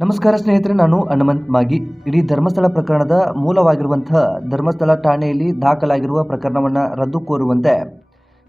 ನಮಸ್ಕಾರ ಸ್ನೇಹಿತರೆ, ನಾನು ಹನುಮಂತ್ ಮಾಗಿ. ಇಡೀ ಧರ್ಮಸ್ಥಳ ಪ್ರಕರಣದ ಮೂಲವಾಗಿರುವಂತಹ ಧರ್ಮಸ್ಥಳ ಠಾಣೆಯಲ್ಲಿ ದಾಖಲಾಗಿರುವ ಪ್ರಕರಣವನ್ನು ರದ್ದು ಕೋರುವಂತೆ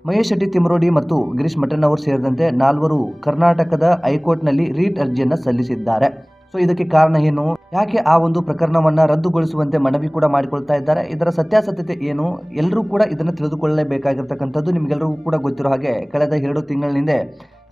ಮಹೇಶ್ ಶೆಟ್ಟಿ ತಿಮರೋಡಿ ಮತ್ತು ಗಿರೀಶ್ ಮಠನ್ ಅವರು ಸೇರಿದಂತೆ ನಾಲ್ವರು ಕರ್ನಾಟಕದ ಹೈಕೋರ್ಟ್ನಲ್ಲಿ ರೀಟ್ ಅರ್ಜಿಯನ್ನು ಸಲ್ಲಿಸಿದ್ದಾರೆ. ಸೊ, ಇದಕ್ಕೆ ಕಾರಣ ಏನು? ಯಾಕೆ ಆ ಒಂದು ಪ್ರಕರಣವನ್ನು ರದ್ದುಗೊಳಿಸುವಂತೆ ಮನವಿ ಕೂಡ ಮಾಡಿಕೊಳ್ತಾ ಇದ್ದಾರೆ? ಇದರ ಸತ್ಯಾಸತ್ಯತೆ ಏನು? ಎಲ್ಲರೂ ಕೂಡ ಇದನ್ನು ತಿಳಿದುಕೊಳ್ಳಲೇಬೇಕಾಗಿರ್ತಕ್ಕಂಥದ್ದು ನಿಮಗೆಲ್ಲರಿಗೂ ಕೂಡ ಗೊತ್ತಿರೋ ಹಾಗೆ, ಕಳೆದ ಎರಡು ತಿಂಗಳಿನಿಂದ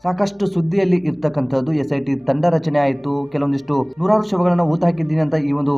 ಸಾಕಷ್ಟು ಸುದ್ದಿಯಲ್ಲಿ ಇರ್ತಕ್ಕಂಥದ್ದು ಎಸ್ ಐ ಟಿ ತಂಡ ರಚನೆ ಆಯಿತು. ಕೆಲವೊಂದಿಷ್ಟು ನೂರಾರು ಶವಗಳನ್ನು ಊತ ಹಾಕಿದ್ದೀನಿ ಅಂತ ಈ ಒಂದು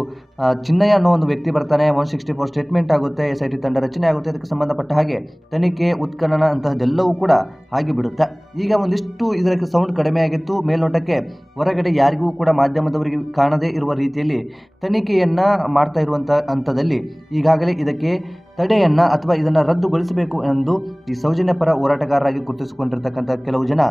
ಚಿನ್ನಯ್ಯ ಅನ್ನೋ ಒಂದು ವ್ಯಕ್ತಿ ಬರ್ತಾನೆ. ಒನ್ ಸಿಕ್ಸ್ಟಿ ಫೋರ್ ಸ್ಟೇಟ್ಮೆಂಟ್ ಆಗುತ್ತೆ ಎಸ್ ಐ ಟಿ ತಂಡ ರಚನೆ ಆಗುತ್ತೆ ಅದಕ್ಕೆ ಸಂಬಂಧಪಟ್ಟ ಹಾಗೆ ತನಿಖೆ, ಉತ್ಖನನ ಅಂತಹದ್ದೆಲ್ಲವೂ ಕೂಡ ಆಗಿ ಬಿಡುತ್ತೆ ಈಗ ಒಂದಿಷ್ಟು ಇದಕ್ಕೆ ಸೌಂಡ್ ಕಡಿಮೆ ಆಗಿತ್ತು. ಮೇಲ್ನೋಟಕ್ಕೆ ಹೊರಗಡೆ ಯಾರಿಗೂ ಕೂಡ ಮಾಧ್ಯಮದವರಿಗೆ ಕಾಣದೇ ಇರುವ ರೀತಿಯಲ್ಲಿ ತನಿಖೆಯನ್ನು ಮಾಡ್ತಾ ಇರುವಂಥ ಹಂತದಲ್ಲಿ ಈಗಾಗಲೇ ಇದಕ್ಕೆ ತಡೆಯನ್ನ ಅಥವಾ ಇದನ್ನು ರದ್ದುಗೊಳಿಸಬೇಕು ಎಂದು ಈ ಸೌಜನ್ಯ ಪರ ಹೋರಾಟಗಾರರಾಗಿ ಗುರುತಿಸಿಕೊಂಡಿರ್ತಕ್ಕಂಥ ಕೆಲವು ಜನ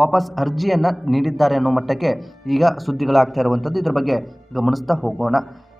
ವಾಪಸ್ ಅರ್ಜಿಯನ್ನು ನೀಡಿದ್ದಾರೆ ಅನ್ನೋ ಮಟ್ಟಕ್ಕೆ ಈಗ ಸುದ್ದಿಗಳಾಗ್ತಾ ಇರುವಂಥದ್ದು. ಇದರ ಬಗ್ಗೆ ಗಮನಿಸ್ತಾ ಹೋಗೋಣ.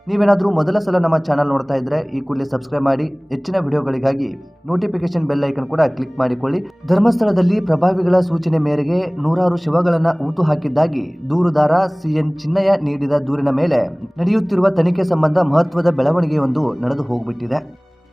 ನೀವೇನಾದರೂ ಮೊದಲ ಸಲ ನಮ್ಮ ಚಾನಲ್ ನೋಡ್ತಾ ಇದ್ರೆ ಈ ಕೂಡಲೇ ಸಬ್ಸ್ಕ್ರೈಬ್ ಮಾಡಿ, ಹೆಚ್ಚಿನ ವಿಡಿಯೋಗಳಿಗಾಗಿ ನೋಟಿಫಿಕೇಶನ್ ಬೆಲ್ ಐಕನ್ ಕೂಡ ಕ್ಲಿಕ್ ಮಾಡಿಕೊಳ್ಳಿ. ಧರ್ಮಸ್ಥಳದಲ್ಲಿ ಪ್ರಭಾವಿಗಳ ಸೂಚನೆ ಮೇರೆಗೆ ನೂರಾರು ಶವಗಳನ್ನು ಊತು ಹಾಕಿದ್ದಾಗಿ ದೂರುದಾರ ಸಿಎನ್ ಚಿನ್ನಯ್ಯ ನೀಡಿದ ದೂರಿನ ಮೇಲೆ ನಡೆಯುತ್ತಿರುವ ತನಿಖೆ ಸಂಬಂಧ ಮಹತ್ವದ ಬೆಳವಣಿಗೆಯೊಂದು ನಡೆದು ಹೋಗ್ಬಿಟ್ಟಿದೆ.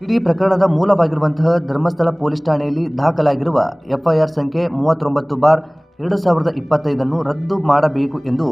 ಇಡೀ ಪ್ರಕರಣದ ಮೂಲವಾಗಿರುವಂತಹ ಧರ್ಮಸ್ಥಳ ಪೊಲೀಸ್ ಠಾಣೆಯಲ್ಲಿ ದಾಖಲಾಗಿರುವ ಎಫ್ಐಆರ್ ಸಂಖ್ಯೆ ಮೂವತ್ತೊಂಬತ್ತು ಬಾರ್ ಎರಡು ಸಾವಿರದ ಇಪ್ಪತ್ತೈದನ್ನು ರದ್ದು ಮಾಡಬೇಕು ಎಂದು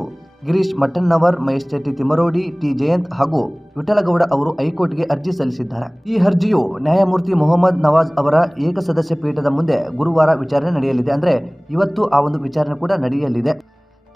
ಗಿರೀಶ್ ಮಠನ್ನವರ್ ಮಹೇಶ್ ಶೆಟ್ಟಿ ತಿಮರೋಡಿ ಟಿ ಜಯಂತ್ ಹಾಗೂ ವಿಠಲಗೌಡ ಅವರು ಹೈಕೋರ್ಟ್ಗೆ ಅರ್ಜಿ ಸಲ್ಲಿಸಿದ್ದಾರೆ. ಈ ಅರ್ಜಿಯು ನ್ಯಾಯಮೂರ್ತಿ ಮೊಹಮ್ಮದ್ ನವಾಜ್ ಅವರ ಏಕಸದಸ್ಯ ಪೀಠದ ಮುಂದೆ ಗುರುವಾರ ವಿಚಾರಣೆ ನಡೆಯಲಿದೆ. ಅಂದರೆ ಇವತ್ತು ಆ ಒಂದು ವಿಚಾರಣೆ ಕೂಡ ನಡೆಯಲಿದೆ.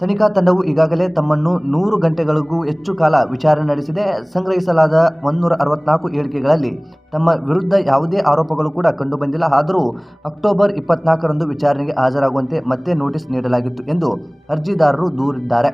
ತನಿಖಾ ತಂಡವು ಈಗಾಗಲೇ ತಮ್ಮನ್ನು ನೂರು ಗಂಟೆಗಳಿಗೂ ಹೆಚ್ಚು ಕಾಲ ವಿಚಾರಣೆ ನಡೆಸಿದೆ. ಸಂಗ್ರಹಿಸಲಾದ ಒಂದೂರ ಅರವತ್ನಾಲ್ಕು ಹೇಳಿಕೆಗಳಲ್ಲಿ ತಮ್ಮ ವಿರುದ್ಧ ಯಾವುದೇ ಆರೋಪಗಳು ಕೂಡ ಕಂಡುಬಂದಿಲ್ಲ. ಆದರೂ ಅಕ್ಟೋಬರ್ ಇಪ್ಪತ್ನಾಲ್ಕರಂದು ವಿಚಾರಣೆಗೆ ಹಾಜರಾಗುವಂತೆ ಮತ್ತೆ ನೋಟಿಸ್ ನೀಡಲಾಗಿತ್ತು ಎಂದು ಅರ್ಜಿದಾರರು ದೂರಿದ್ದಾರೆ.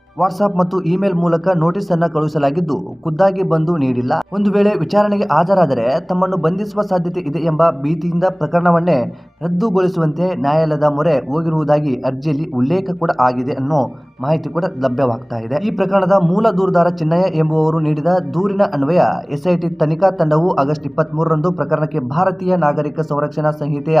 ವಾಟ್ಸಾಪ್ ಮತ್ತು ಇಮೇಲ್ ಮೂಲಕ ನೋಟಿಸ್ ಅನ್ನು ಕಳುಹಿಸಲಾಗಿದ್ದು ಖುದ್ದಾಗಿ ಬಂದು ನೀಡಿಲ್ಲ. ಒಂದು ವೇಳೆ ವಿಚಾರಣೆಗೆ ಹಾಜರಾದರೆ ತಮ್ಮನ್ನು ಬಂಧಿಸುವ ಸಾಧ್ಯತೆ ಇದೆ ಎಂಬ ಭೀತಿಯಿಂದ ಪ್ರಕರಣವನ್ನೇ ರದ್ದುಗೊಳಿಸುವಂತೆ ನ್ಯಾಯಾಲಯದ ಮೊರೆ ಹೋಗಿರುವುದಾಗಿ ಅರ್ಜಿಯಲ್ಲಿ ಉಲ್ಲೇಖ ಕೂಡ ಆಗಿದೆ ಅನ್ನೋ ಮಾಹಿತಿ ಕೂಡ ಲಭ್ಯವಾಗ್ತಾ ಇದೆ. ಈ ಪ್ರಕರಣದ ಮೂಲ ದೂರುದಾರ ಚಿನ್ನಯ್ಯ ಎಂಬುವವರು ನೀಡಿದ ದೂರಿನ ಅನ್ವಯ ಎಸ್ಐಟಿ ತನಿಖಾ ತಂಡವು ಆಗಸ್ಟ್ ಇಪ್ಪತ್ತ್ ಮೂರರಂದು ಪ್ರಕರಣಕ್ಕೆ ಭಾರತೀಯ ನಾಗರಿಕ ಸಂರಕ್ಷಣಾ ಸಂಹಿತೆಯ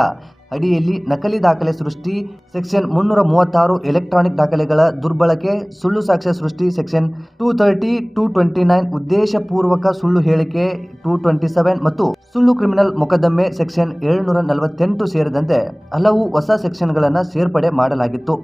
ಅಡಿಯಲ್ಲಿ ನಕಲಿ ದಾಖಲೆ ಸೃಷ್ಟಿ, ಸೆಕ್ಷನ್ ಮುನ್ನೂರ ಮೂವತ್ತಾರು ಎಲೆಕ್ಟ್ರಾನಿಕ್ ದಾಖಲೆಗಳ ದುರ್ಬಳಕೆ, ಸುಳ್ಳು ಸಾಕ್ಷ್ಯ ಸೃಷ್ಟಿ, section two thirty two twenty nine ಉದ್ದೇಶಪೂರ್ವಕ ಸುಳ್ಳು ಹೇಳಿಕೆ, ಟೂ ಟ್ವೆಂಟಿ ಸೆವೆನ್ ಮತ್ತು ಸುಳ್ಳು ಕ್ರಿಮಿನಲ್ ಮೊಕದ್ದಮೆ ಸೆಕ್ಷನ್ ಏಳುನೂರ ನಲವತ್ತೆಂಟು ಸೇರಿದಂತೆ ಹಲವು ಹೊಸ ಸೆಕ್ಷನ್ಗಳನ್ನು ಸೇರ್ಪಡೆ ಮಾಡಲಾಗಿತ್ತು.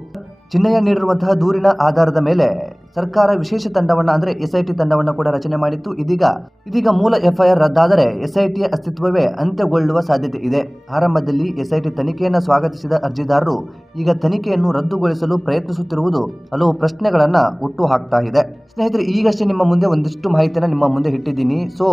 ಚಿನ್ನಯ್ಯ ನೀಡಿರುವಂತಹ ದೂರಿನ ಆಧಾರದ ಮೇಲೆ ಸರ್ಕಾರ ವಿಶೇಷ ತಂಡವನ್ನ ಅಂದ್ರೆ ಎಸ್ಐಟಿ ತಂಡವನ್ನ ಕೂಡ ರಚನೆ ಮಾಡಿತ್ತು. ಇದೀಗ ಇದೀಗ ಮೂಲ ಎಫ್ಐಆರ್ ರದ್ದಾದರೆ ಎಸ್ಐಟಿಯ ಅಸ್ತಿತ್ವವೇ ಅಂತ್ಯಗೊಳ್ಳುವ ಸಾಧ್ಯತೆ ಇದೆ. ಆರಂಭದಲ್ಲಿ ಎಸ್ಐಟಿ ತನಿಖೆಯನ್ನು ಸ್ವಾಗತಿಸಿದ ಅರ್ಜಿದಾರರು, ಈಗ ತನಿಖೆಯನ್ನು ರದ್ದುಗೊಳಿಸಲು ಪ್ರಯತ್ನಿಸುತ್ತಿರುವುದು ಹಲವು ಪ್ರಶ್ನೆಗಳನ್ನ ಹುಟ್ಟು ಹಾಕ್ತಾ ಇದೆ. ಸ್ನೇಹಿತರೆ, ಈಗಷ್ಟೇ ನಿಮ್ಮ ಮುಂದೆ ಒಂದಿಷ್ಟು ಮಾಹಿತಿಯನ್ನು ನಿಮ್ಮ ಮುಂದೆ ಇಟ್ಟಿದ್ದೀನಿ. ಸೊ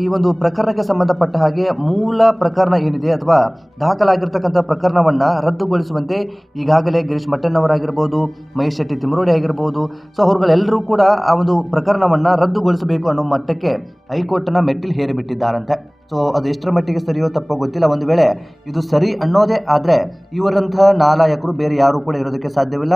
ಈ ಒಂದು ಪ್ರಕರಣಕ್ಕೆ ಸಂಬಂಧಪಟ್ಟ ಹಾಗೆ ಮೂಲ ಪ್ರಕರಣ ಏನಿದೆ ಅಥವಾ ದಾಖಲಾಗಿರ್ತಕ್ಕಂಥ ಪ್ರಕರಣವನ್ನ ರದ್ದುಗೊಳಿಸುವಂತೆ ಈಗಾಗಲೇ ಗಿರೀಶ್ ಮಟ್ಟನ್ ಅವರಾಗಿರ್ಬೋದು ಮಹೇಶ್ ಶೆಟ್ಟಿ ತಿಮರೋಡಿ ಆಗಿರ್ಬೋದು ಸೊ ಅವರುಗಳೆಲ್ಲರೂ ಕೂಡ ಆ ಒಂದು ಪ್ರಕರಣವನ್ನು ರದ್ದುಗೊಳಿಸಬೇಕು ಅನ್ನೋ ಮಟ್ಟಕ್ಕೆ ಹೈಕೋರ್ಟನ್ನು ಮೆಟ್ಟಿಲು ಹೇರಿಬಿಟ್ಟಿದ್ದಾರಂತೆ. ಸೊ ಅದು ಎಷ್ಟರ ಮಟ್ಟಿಗೆ ಸರಿಯೋ ತಪ್ಪೋ ಗೊತ್ತಿಲ್ಲ. ಒಂದು ವೇಳೆ ಇದು ಸರಿ ಅನ್ನೋದೇ ಆದರೆ ಇವರಂತಹ ನಾಲಾಯಕರು ಬೇರೆ ಯಾರೂ ಕೂಡ ಇರೋದಕ್ಕೆ ಸಾಧ್ಯವಿಲ್ಲ.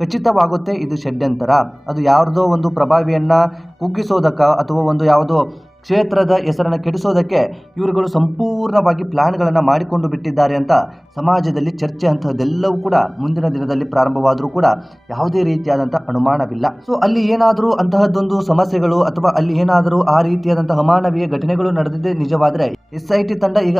ಖಚಿತವಾಗುತ್ತೆ ಇದು ಷಡ್ಯಂತರ. ಅದು ಯಾರ್ದೋ ಒಂದು ಪ್ರಭಾವಿಯನ್ನು ಕುಗ್ಗಿಸೋದಕ್ಕ ಅಥವಾ ಒಂದು ಯಾವುದೋ ಕ್ಷೇತ್ರದ ಹೆಸರನ್ನು ಕೆಡಿಸೋದಕ್ಕೆ ಇವರುಗಳು ಸಂಪೂರ್ಣವಾಗಿ ಪ್ಲಾನ್ಗಳನ್ನು ಮಾಡಿಕೊಂಡು ಬಿಟ್ಟಿದ್ದಾರೆ ಅಂತ ಸಮಾಜದಲ್ಲಿ ಚರ್ಚೆ ಅಂತಹದ್ದೆಲ್ಲವೂ ಕೂಡ ಮುಂದಿನ ದಿನದಲ್ಲಿ ಪ್ರಾರಂಭವಾದರೂ ಕೂಡ ಯಾವುದೇ ರೀತಿಯಾದಂಥ ಅನುಮಾನವಿಲ್ಲ. ಸೊ ಅಲ್ಲಿ ಏನಾದರೂ ಅಂತಹದ್ದೊಂದು ಸಮಸ್ಯೆಗಳು ಅಥವಾ ಅಲ್ಲಿ ಏನಾದರೂ ಆ ರೀತಿಯಾದಂಥ ಅಮಾನವೀಯ ಘಟನೆಗಳು ನಡೆದಿದೆ ನಿಜವಾದರೆ ಎಸ್ ಐ ಟಿ ತಂಡ ಈಗ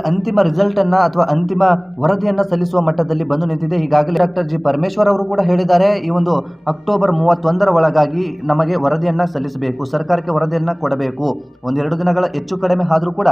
ಅಂತಿಮ ರಿಸಲ್ಟ್ ಅನ್ನ ಅಥವಾ ಅಂತಿಮ ವರದಿಯನ್ನ ಸಲ್ಲಿಸುವ ಮಟ್ಟದಲ್ಲಿ ಬಂದು ನಿಂತಿದೆ. ಈಗಾಗಲೇ ಡಾಕ್ಟರ್ ಜಿ. ಪರಮೇಶ್ವರ್ ಅವರು ಕೂಡ ಹೇಳಿದ್ದಾರೆ, ಈ ಒಂದು ಅಕ್ಟೋಬರ್ ಮೂವತ್ತೊಂದರ ಒಳಗಾಗಿ ನಮಗೆ ವರದಿಯನ್ನ ಸಲ್ಲಿಸಬೇಕು, ಸರ್ಕಾರಕ್ಕೆ ವರದಿಯನ್ನ ಕೊಡಬೇಕು. ಒಂದೆರಡು ದಿನಗಳ ಹೆಚ್ಚು ಕಡಿಮೆ ಆದರೂ ಕೂಡ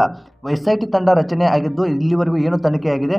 ಎಸ್ ಐ ಟಿ ತಂಡ ರಚನೆ ಆಗಿದ್ದು ಇಲ್ಲಿವರೆಗೂ ಏನು ತನಿಖೆಯಾಗಿದೆ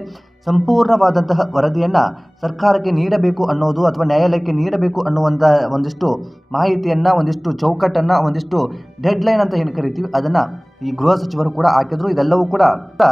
ಸಂಪೂರ್ಣವಾದಂತಹ ವರದಿಯನ್ನ ಸರ್ಕಾರಕ್ಕೆ ನೀಡಬೇಕು ಅನ್ನೋದು ಅಥವಾ ನ್ಯಾಯಾಲಯಕ್ಕೆ ನೀಡಬೇಕು ಅನ್ನುವಂಥ ಒಂದಿಷ್ಟು ಮಾಹಿತಿಯನ್ನ, ಒಂದಿಷ್ಟು ಚೌಕಟ್ಟನ್ನ, ಒಂದಿಷ್ಟು ಡೆಡ್ ಲೈನ್ ಅಂತ ಏನು ಕರಿತೀವಿ, ಅದನ್ನ ಈ ಗೃಹ ಸಚಿವರು ಕೂಡ ಹಾಕಿದ್ರು. ಇದೆಲ್ಲವೂ ಕೂಡ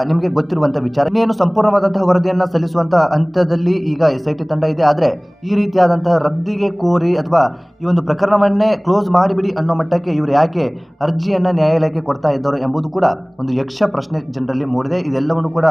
ನಿಮಗೆ ಗೊತ್ತಿರುವಂತಹ ವಿಚಾರ. ಇನ್ನೇನು ಸಂಪೂರ್ಣವಾದಂತಹ ವರದಿಯನ್ನ ಸಲ್ಲಿಸುವಂತಹ ಹಂತದಲ್ಲಿ ಈಗ ಎಸ್ ಐ ಟಿ ತಂಡ ಇದೆ. ಆದ್ರೆ ಈ ರೀತಿಯಾದಂತಹ ರದ್ದಿಗೆ ಕೋರಿ ಅಥವಾ ಈ ಒಂದು ಪ್ರಕರಣವನ್ನೇ ಕ್ಲೋಸ್ ಮಾಡಿಬಿಡಿ ಅನ್ನೋ ಮಟ್ಟಕ್ಕೆ ಇವರು ಯಾಕೆ ಅರ್ಜಿಯನ್ನ ನ್ಯಾಯಾಲಯಕ್ಕೆ ಕೊಡ್ತಾ ಇದ್ದಾರೆ ಎಂಬುದು ಕೂಡ ಒಂದು ಯಕ್ಷ ಪ್ರಶ್ನೆ ಜನರಲ್ಲಿ ಮೂಡಿದೆ. ಇದೆಲ್ಲವನ್ನು ಕೂಡ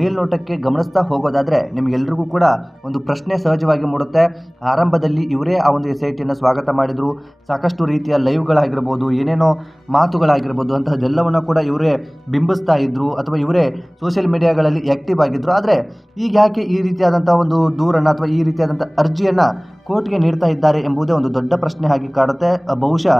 ಮೇಲ್ನೋಟಕ್ಕೆ ಗಮನಿಸ್ತಾ ಹೋಗೋದಾದ್ರೆ ನಿಮಗೆಲ್ಲರಿಗೂ ಕೂಡ ಒಂದು ಪ್ರಶ್ನೆ ಸಹಜವಾಗಿ ಮೂಡುತ್ತೆ. ಆರಂಭದಲ್ಲಿ ಇವರೇ ಆ ಒಂದು ಎಸ್ ಐ ಟಿಯನ್ನು ಸ್ವಾಗತ ಮಾಡಿದ್ರು. ಸಾಕಷ್ಟು ರೀತಿಯ ಲೈವ್ಗಳಾಗಿರ್ಬೋದು, ಏನೇನೋ ಮಾತುಗಳಾಗಿರ್ಬೋದು, ಅಂತಹದ್ದೆಲ್ಲವನ್ನು ಕೂಡ ಇವರೇ ಬಿಂಬಿಸ್ತಾ ಇದ್ರು ಅಥವಾ ಇವರೇ ಸೋಷಿಯಲ್ ಮೀಡಿಯಾಗಳಲ್ಲಿ ಆಕ್ಟಿವ್ ಆಗಿದ್ರು. ಆದರೆ ಈಗ ಯಾಕೆ ಈ ರೀತಿಯಾದಂಥ ಒಂದು ದೂರನ್ನು ಅಥವಾ ಈ ರೀತಿಯಾದಂಥ ಅರ್ಜಿಯನ್ನು ಕೋರ್ಟ್ಗೆ ನೀಡ್ತಾ ಇದ್ದಾರೆ ಎಂಬುದೇ ಒಂದು ದೊಡ್ಡ ಪ್ರಶ್ನೆ ಆಗಿ ಕಾಡುತ್ತೆ. ಬಹುಶಃ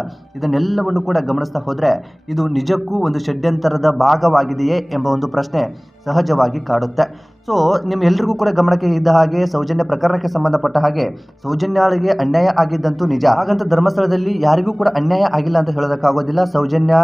ಇದನ್ನೆಲ್ಲವನ್ನು ಕೂಡ ಗಮನಿಸ್ತಾ ಹೋದರೆ ಇದು ನಿಜಕ್ಕೂ ಒಂದು ಷಡ್ಯಂತರದ ಭಾಗವಾಗಿದೆಯೇ ಎಂಬ ಒಂದು ಪ್ರಶ್ನೆ ಸಹಜವಾಗಿ ಕಾಡುತ್ತೆ. ಸೊ ನಿಮ್ಮೆಲ್ಲರಿಗೂ ಕೂಡ ಗಮನಕ್ಕೆ ಇದ್ದ ಹಾಗೆ ಸೌಜನ್ಯ ಪ್ರಕರಣಕ್ಕೆ ಸಂಬಂಧಪಟ್ಟ ಹಾಗೆ ಸೌಜನ್ಯಾಳಿಗೆ ಅನ್ಯಾಯ ಆಗಿದ್ದಂತೂ ನಿಜ. ಹಾಗಂತ ಧರ್ಮಸ್ಥಳದಲ್ಲಿ ಯಾರಿಗೂ ಕೂಡ ಅನ್ಯಾಯ ಆಗಿಲ್ಲ ಅಂತ ಹೇಳೋದಕ್ಕಾಗೋದಿಲ್ಲ. ಸೌಜನ್ಯ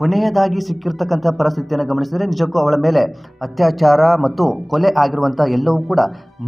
ಕೊನೆಯದಾಗಿ ಸಿಕ್ಕಿರ್ತಕ್ಕಂಥ ಪರಿಸ್ಥಿತಿಯನ್ನು ಗಮನಿಸಿದರೆ ನಿಜಕ್ಕೂ ಅವಳ ಮೇಲೆ ಅತ್ಯಾಚಾರ ಮತ್ತು ಕೊಲೆ ಆಗಿರುವಂಥ ಎಲ್ಲವೂ ಕೂಡ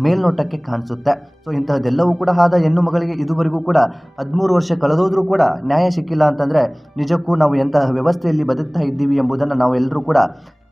ಮೇಲ್ನೋಟಕ್ಕೆ ಕಾಣಿಸುತ್ತೆ. ಸೊ ಇಂತಹದ್ದೆಲ್ಲವೂ ಕೂಡ ಆದ ಹೆಣ್ಣು ಮಗಳಿಗೆ ಇದುವರೆಗೂ ಕೂಡ ಹದಿಮೂರು ವರ್ಷ ಕಳೆದೋದ್ರೂ ಕೂಡ ನ್ಯಾಯ ಸಿಕ್ಕಿಲ್ಲ ಅಂತಂದರೆ ನಿಜಕ್ಕೂ ನಾವು ಎಂತಹ ವ್ಯವಸ್ಥೆಯಲ್ಲಿ ಬದುಕ್ತಾ ಇದ್ದೀವಿ ಎಂಬುದನ್ನು ನಾವು ಎಲ್ಲರೂ ಕೂಡ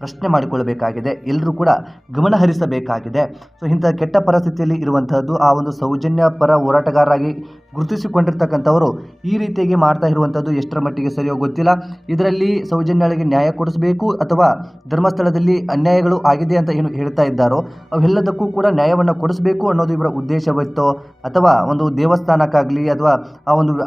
ಪ್ರಶ್ನೆ ಮಾಡಿಕೊಳ್ಳಬೇಕಾಗಿದೆ. ಎಲ್ಲರೂ ಕೂಡ ಗಮನ ಹರಿಸಬೇಕಾಗಿದೆ. ಸೊ ಇಂಥ ಕೆಟ್ಟ ಪರಿಸ್ಥಿತಿಯಲ್ಲಿ ಇರುವಂತಹದ್ದು ಆ ಒಂದು ಸೌಜನ್ಯ ಪರ ಹೋರಾಟಗಾರರಾಗಿ ಗುರುತಿಸಿಕೊಂಡಿರ್ತಕ್ಕಂಥವರು ಈ ರೀತಿಯಾಗಿ ಮಾಡ್ತಾ ಇರುವಂಥದ್ದು ಎಷ್ಟರ ಮಟ್ಟಿಗೆ ಸರಿಯೋ ಗೊತ್ತಿಲ್ಲ. ಇದರಲ್ಲಿ ಸೌಜನ್ಯಗಳಿಗೆ ನ್ಯಾಯ ಕೊಡಿಸಬೇಕು ಅಥವಾ ಧರ್ಮಸ್ಥಳದಲ್ಲಿ ಅನ್ಯಾಯಗಳು ಆಗಿದೆ ಅಂತ ಏನು ಹೇಳ್ತಾ ಇದ್ದಾರೋ, ಅವೆಲ್ಲದಕ್ಕೂ ಕೂಡ ನ್ಯಾಯವನ್ನು ಕೊಡಿಸಬೇಕು ಅನ್ನೋದು ಇವರ ಉದ್ದೇಶವಿತ್ತೋ ಅಥವಾ ಒಂದು ದೇವಸ್ಥಾನಕ್ಕಾಗಲಿ ಅಥವಾ ಆ ಒಂದು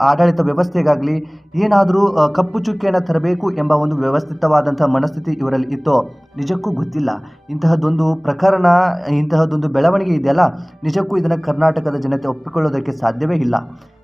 ಆಡಳಿತ ವ್ಯವಸ್ಥೆಗಾಗಲಿ ಏನಾದರೂ ಕಪ್ಪು ಚುಕ್ಕಿಯನ್ನು ತರಬೇಕು ಎಂಬ ಒಂದು ವ್ಯವಸ್ಥಿತವಾದಂಥ ಮನಸ್ಥಿತಿ ಇವರಲ್ಲಿ ಇತ್ತೋ ನಿಜಕ್ಕೂ ಗೊತ್ತಿಲ್ಲ. ಇಂತಹದ್ದೊಂದು ಪ್ರಕರಣ ಇಂತಹದ್ದೊಂದು ಬೆಳವಣಿಗೆ ಇದೆಯಲ್ಲ? ನಿಜಕ್ಕೂ ಇದನ್ನು ಕರ್ನಾಟಕದ ಜನತೆ ಒಪ್ಪಿಕೊಳ್ಳೋದಕ್ಕೆ ಸಾಧ್ಯವೇ ಇಲ್ಲ.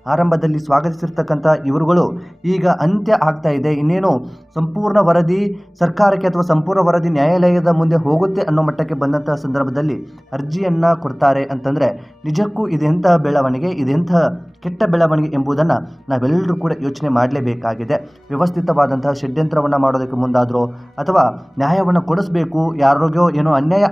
ಆರಂಭದಲ್ಲಿ ಸ್ವಾಗತಿಸಿರ್ತಕ್ಕಂಥ ಇವರುಗಳು ಈಗ ಅಂತ್ಯ ಆಗ್ತಾ ಇದೆ. ಇನ್ನೇನು ಸಂಪೂರ್ಣ ವರದಿ ಸರ್ಕಾರಕ್ಕೆ ಅಥವಾ ಸಂಪೂರ್ಣ ವರದಿ ನ್ಯಾಯಾಲಯದ ಮುಂದೆ ಹೋಗುತ್ತೆ ಅನ್ನೋ ಮಟ್ಟಕ್ಕೆ ಬಂದಂತಹ ಸಂದರ್ಭದಲ್ಲಿ ಅರ್ಜಿಯನ್ನು ಕೊಡ್ತಾರೆ ಅಂತಂದರೆ ನಿಜಕ್ಕೂ ಇದೆಂತಹ ಬೆಳವಣಿಗೆ ಇದೆಂತಹ ಕೆಟ್ಟ ಬೆಳವಣಿಗೆ ಎಂಬುದನ್ನು ನಾವೆಲ್ಲರೂ ಕೂಡ ಯೋಚನೆ ಮಾಡಲೇಬೇಕಾಗಿದೆ. ವ್ಯವಸ್ಥಿತವಾದಂತಹ ಷಡ್ಯಂತ್ರವನ್ನು ಮಾಡೋದಕ್ಕೆ ಮುಂದಾದರೂ ಅಥವಾ ನ್ಯಾಯವನ್ನು ಕೊಡಿಸಬೇಕು ಯಾರೋಗ್ಯೋ ಏನೋ ಅನ್ಯಾಯ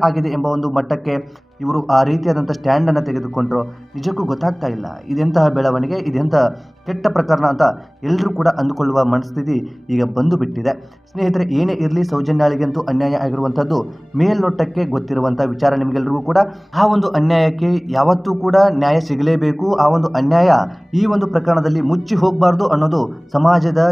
ಆಗಿದೆ ಎಂಬ ಒಂದು ಮಟ್ಟಕ್ಕೆ ಇವರು ಆ ರೀತಿಯಾದಂಥ ಸ್ಟ್ಯಾಂಡನ್ನು ತೆಗೆದುಕೊಂಡ್ರು. ನಿಜಕ್ಕೂ ಗೊತ್ತಾಗ್ತಾ ಇಲ್ಲ. ಇದೆಂತಹ ಬೆಳವಣಿಗೆ ಇದೆಂತಹ ಕೆಟ್ಟ ಪ್ರಕರಣ ಅಂತ ಎಲ್ಲರೂ ಕೂಡ ಅಂದುಕೊಳ್ಳುವ ಮನಸ್ಥಿತಿ ಈಗ ಬಂದು ಬಿಟ್ಟಿದೆ. ಸ್ನೇಹಿತರೆ, ಏನೇ ಇರಲಿ ಸೌಜನ್ಯಾಳಿಗಂತೂ ಅನ್ಯಾಯ ಆಗಿರುವಂಥದ್ದು ಮೇಲ್ನೋಟಕ್ಕೆ ಗೊತ್ತಿರುವಂಥ ವಿಚಾರ ನಿಮಗೆಲ್ಲರಿಗೂ ಕೂಡ. ಆ ಒಂದು ಅನ್ಯಾಯಕ್ಕೆ ಯಾವತ್ತೂ ಕೂಡ ನ್ಯಾಯ ಸಿಗಲೇಬೇಕು. ಆ ಒಂದು ಅನ್ಯಾಯ ಈ ಒಂದು ಪ್ರಕರಣದಲ್ಲಿ ಮುಚ್ಚಿ ಹೋಗಬಾರ್ದು ಅನ್ನೋದು ಸಮಾಜದ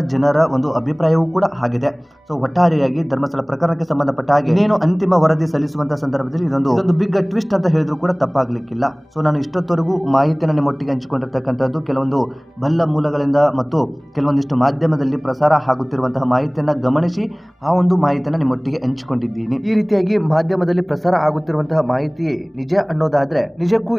ಜನರ ಒಂದು ಅಭಿಪ್ರಾಯವೂ ಕೂಡ ಆಗಿದೆ. ಸೊ, ಒಟ್ಟಾರೆಯಾಗಿ ಧರ್ಮಸ್ಥಳ ಪ್ರಕರಣಕ್ಕೆ ಸಂಬಂಧಪಟ್ಟ ಹಾಗೆ ಇನ್ನೇನು ಅಂತಿಮ ವರದಿ ಸಲ್ಲಿಸುವಂತಹ ಸಂದರ್ಭದಲ್ಲಿ ಇದೊಂದು ಒಂದು ಬಿಗ್ ಟ್ವಿಸ್ಟ್ ಅಂತ ಹೇಳಿದ್ರು ಕೂಡ ತಪ್ಪಾಗಲಿಕ್ಕಿಲ್ಲ. ಸೊ, ನಾನು ಇಷ್ಟೊತ್ತವರೆಗೂ ಮಾಹಿತಿಯನ್ನು ನಿಮ್ಮೊಟ್ಟಿಗೆ ಹಂಚಿಕೊಂಡಿರ್ತಕ್ಕಂಥದ್ದು ಕೆಲವೊಂದು ಬಲ್ಲ ಮೂಲಗಳಿಂದ ಮತ್ತು ಕೆಲವೊಂದಿಷ್ಟು ಮಾಧ್ಯಮದಲ್ಲಿ ಪ್ರಸಾರ ಆಗುತ್ತಿರುವಂತಹ ಮಾಹಿತಿಯನ್ನು ಗಮನಿಸಿ ಆ ಒಂದು ಮಾಹಿತಿಯನ್ನು ನಿಮ್ಮೊಟ್ಟಿಗೆ ಹಂಚಿಕೊಂಡಿದ್ದೀನಿ. ಈ ರೀತಿಯಾಗಿ ಮಾಧ್ಯಮದಲ್ಲಿ ಪ್ರಸಾರ ಆಗುತ್ತಿರುವಂತಹ ಮಾಹಿತಿ ನಿಜ ಅನ್ನೋದಾದ್ರೆ, ನಿಜಕ್ಕೂ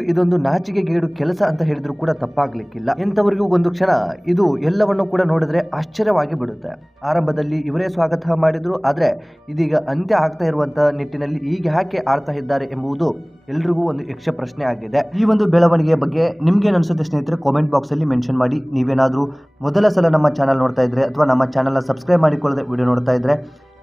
ಇದೊಂದು ನಾಚಿಕೆಗೇಡು ಕೆಲಸ ಅಂತ ಹೇಳಿದ್ರು ಕೂಡ ತಪ್ಪಾಗ್ಲಿಕ್ಕಿಲ್ಲ. ಎಂತವರಿಗೂ ಒಂದು ಕ್ಷಣ ಇದು ಎಲ್ಲವನ್ನು ಕೂಡ ನೋಡಿದ್ರೆ ಆಶ್ಚರ್ಯವಾಗಿ ಬಿಡುತ್ತೆ. ಆರಂಭದಲ್ಲಿ ಇವರೇ ಸ್ವಾಗತ ಮಾಡಿದ್ರು, ಆದ್ರೆ ಇದೀಗ ಅಂತ್ಯ ಆಗ್ತಾ ಇರುವಂತಹ ನಿಟ್ಟಿನಲ್ಲಿ ಈಗ ಯಾಕೆ ಆಡ್ತಾ ಇದ್ದಾರೆ ಎಂಬುದು ಎಲ್ರಿಗೂ ಒಂದು ಯಕ್ಷ ಪ್ರಶ್ನೆ ಆಗಿದೆ. ಈ ಒಂದು ಬೆಳವಣಿಗೆಯ ಬಗ್ಗೆ ನಿಮ್ಗೆ ಅನಿಸುತ್ತೆ ಸ್ನೇಹಿತರೆ ಕಾಮೆಂಟ್ ಬಾಕ್ಸ್ ಅಲ್ಲಿ ಮೆನ್ಷನ್ ಮಾಡಿ ನೀವೇನಾದ್ರೂ ಮೊದಲ ಸಲ ನಮ್ಮ ಚಾನಲ್ ನೋಡ್ತಾ ಇದ್ರೆ ಅಥವಾ ನಮ್ಮ ಚಾನಲ್ನ ಸಬ್ಸ್ಕ್ರೈಬ್ ಮಾಡಿಕೊಳ್ಳದೆ ವಿಡಿಯೋ ನೋಡ್ತಾ ಇದ್ರೆ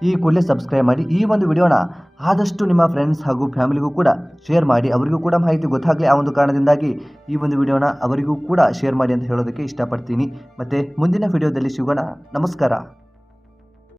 ಈ ಕೂಡಲೇ ಸಬ್ಸ್ಕ್ರೈಬ್ ಮಾಡಿ ಈ ಒಂದು ವಿಡಿಯೋನ ಆದಷ್ಟು ನಿಮ್ಮ ಫ್ರೆಂಡ್ಸ್ ಹಾಗೂ ಫ್ಯಾಮಿಲಿಗೂ ಕೂಡ ಶೇರ್ ಮಾಡಿ, ಅವರಿಗೂ ಕೂಡ ಮಾಹಿತಿ ಗೊತ್ತಾಗಲಿ ಆ ಒಂದು ಕಾರಣದಿಂದಾಗಿ ಈ ಒಂದು ವಿಡಿಯೋನ ಅವರಿಗೂ ಕೂಡ ಶೇರ್ ಮಾಡಿ ಅಂತ ಹೇಳೋದಕ್ಕೆ ಇಷ್ಟಪಡ್ತೀನಿ. ಮತ್ತು ಮುಂದಿನ ವಿಡಿಯೋದಲ್ಲಿ ಸಿಗೋಣ. ನಮಸ್ಕಾರ.